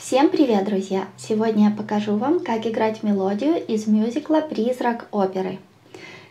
Всем привет, друзья! Сегодня я покажу вам, как играть мелодию из мюзикла «Призрак оперы».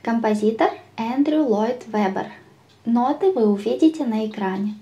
Композитор Эндрю Ллойд Вебер. Ноты вы увидите на экране.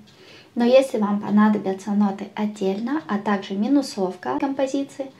Но если вам понадобятся ноты отдельно, а также минусовка композиции,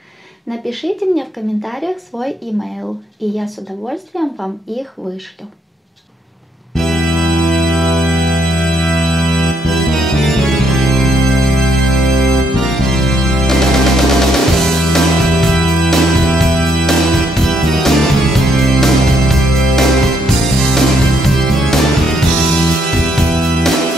напишите мне в комментариях свой email, и я с удовольствием вам их вышлю.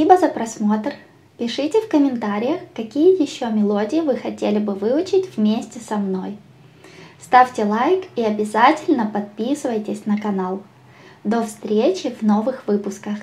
Спасибо за просмотр. Пишите в комментариях, какие еще мелодии вы хотели бы выучить вместе со мной. Ставьте лайк и обязательно подписывайтесь на канал. До встречи в новых выпусках.